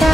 感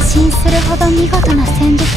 心するほど見事な戦術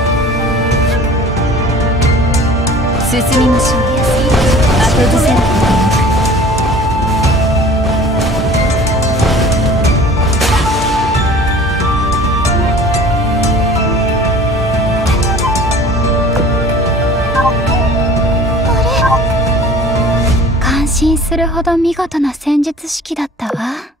ほど見事な戦術式だったわ。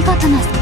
見事な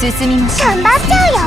進みましょう。頑張っちゃうよ。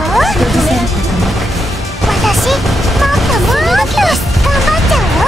私もっともう頑張っちゃうよ。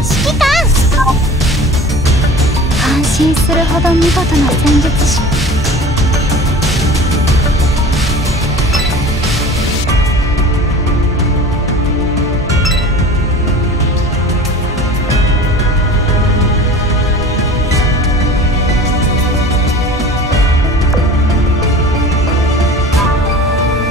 指揮官。感心するほど見事な戦術式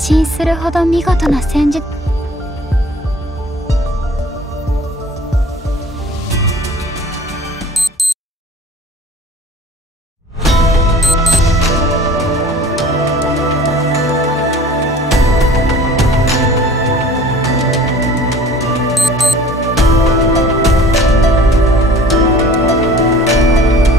心するほど見事な戦術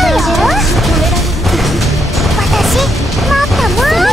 私もっともっと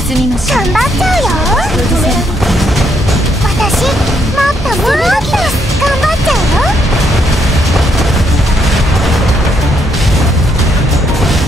進みましょう。頑張っちゃうよ。私もっともっと頑張っちゃうよ。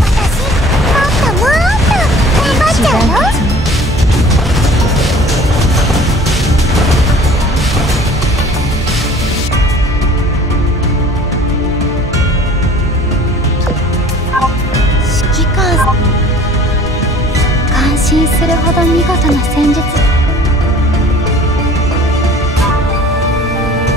私もっともっと頑張っちゃうよ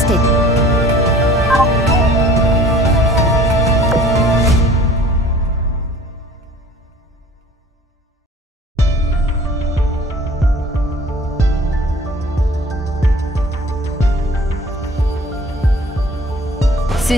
かつて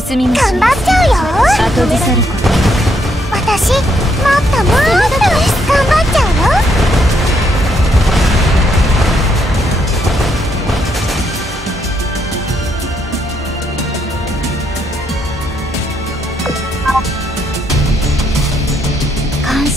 進みましょう頑張っちゃうよ後ずさること私もっともっと頑張っちゃうよ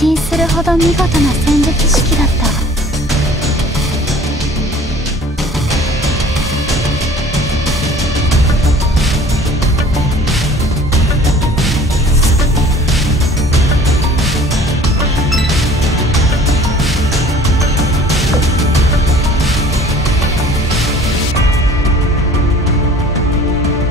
心するほど見事な戦術式だった。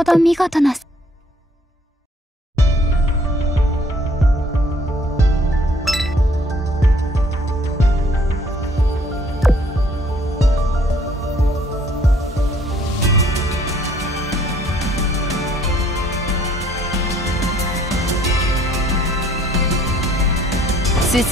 ほど見事な進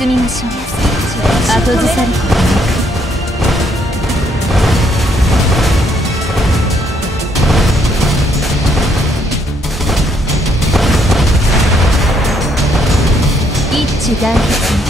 みましょう。後ずさること气干。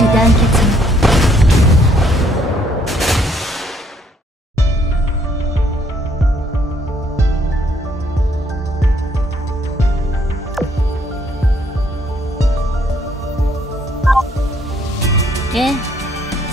士団結のええ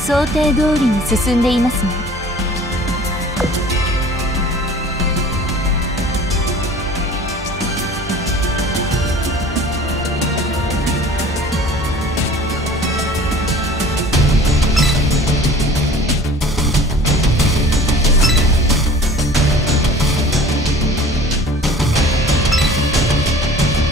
想定通りに進んでいますね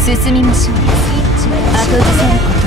進みましょう。後ずさること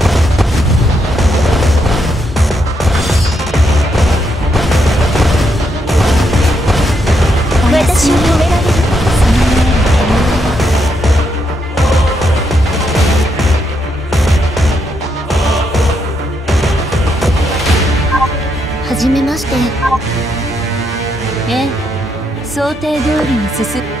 Sesi